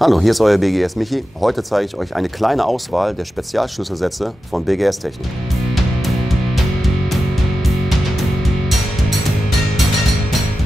Hallo, hier ist euer BGS Michi. Heute zeige ich euch eine kleine Auswahl der Spezialschlüsselsätze von BGS Technik.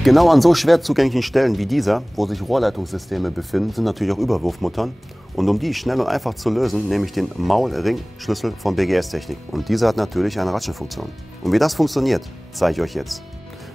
Genau an so schwer zugänglichen Stellen wie dieser, wo sich Rohrleitungssysteme befinden, sind natürlich auch Überwurfmuttern. Und um die schnell und einfach zu lösen, nehme ich den Maulring-Schlüssel von BGS Technik. Und dieser hat natürlich eine Ratschenfunktion. Und wie das funktioniert, zeige ich euch jetzt.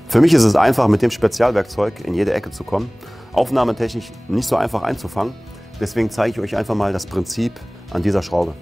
Für mich ist es einfach, mit dem Spezialwerkzeug in jede Ecke zu kommen. Aufnahmetechnisch nicht so einfach einzufangen. Deswegen zeige ich euch einfach mal das Prinzip an dieser Schraube.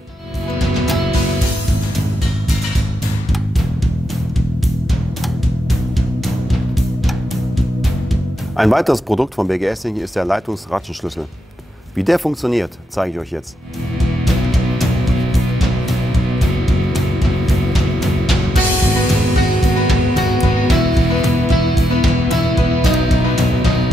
Ein weiteres Produkt von BGS ist der Leitungsratschenschlüssel. Wie der funktioniert, zeige ich euch jetzt.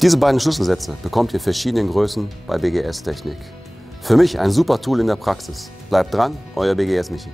Diese beiden Schlüsselsätze bekommt ihr in verschiedenen Größen bei BGS Technik. Für mich ein super Tool in der Praxis. Bleibt dran, euer BGS Michi.